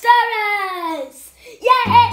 chocolate! Yay!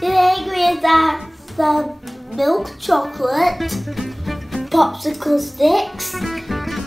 The ingredients are some milk chocolate, popsicle sticks,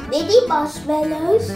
mini marshmallows,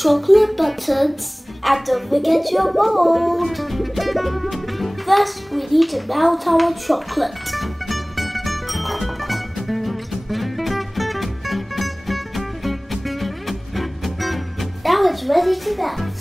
chocolate buttons, and don't forget your mold. First, we need to melt our chocolate. Now it's ready to melt.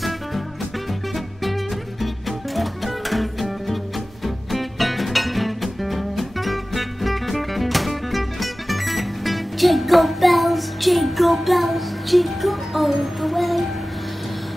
Jingle all the way.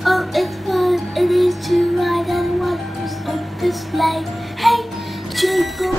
Oh, it's fun it is to ride on one of display. Hey, jingle.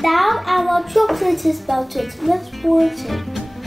Now our chocolate is melted. Let's pour it in.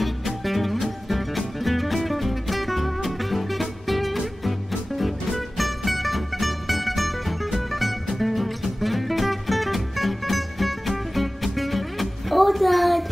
Done.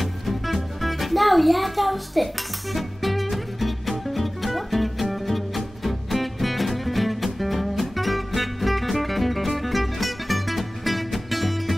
Now you add our sticks. There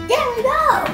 we go.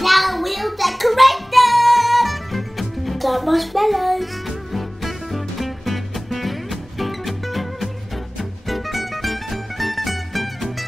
Now we'll decorate them. Some marshmallows.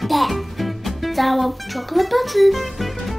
There. It's our chocolate buttons.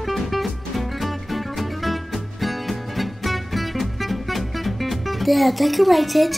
They are decorated.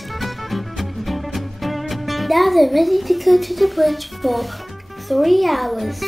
Now they're ready to go to the bridge for three hours.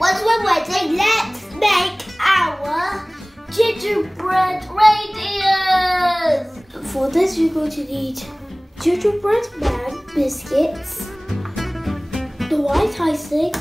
Once we're ready, let's make our gingerbread reindeers. For this, you're going to need gingerbread man biscuits, the white icing,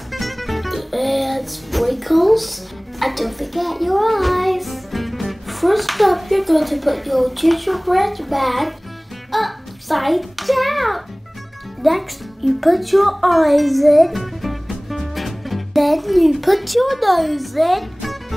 and sprinkles, and don't forget your eyes. First up, you're going to put your gingerbread man upside down. Next, you put your eyes in. Then you put your nose in.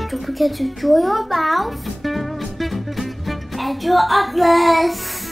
Don't forget to draw your mouth and your antlers.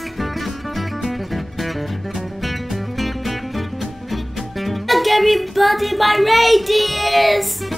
Look everybody, my reindeers!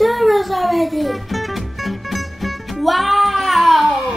Chocolate stirrers are ready. Wow!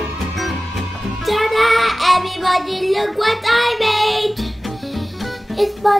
Ta-da! Everybody look what I made! It's my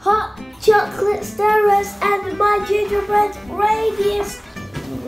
hot chocolate stirrers and my gingerbread reindeers.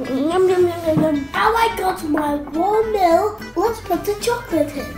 Yum, yum, yum, yum. Now I got my warm milk. Let's put the chocolate in.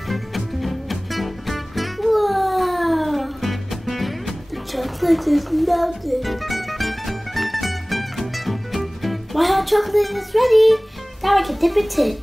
Wow! The chocolate is melting. My hot chocolate is ready. Now I can dip it in.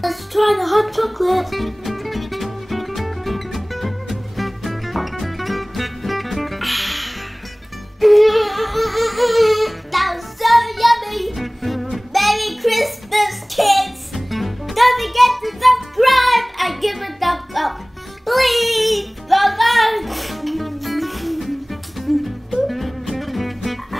Let's try the hot chocolate.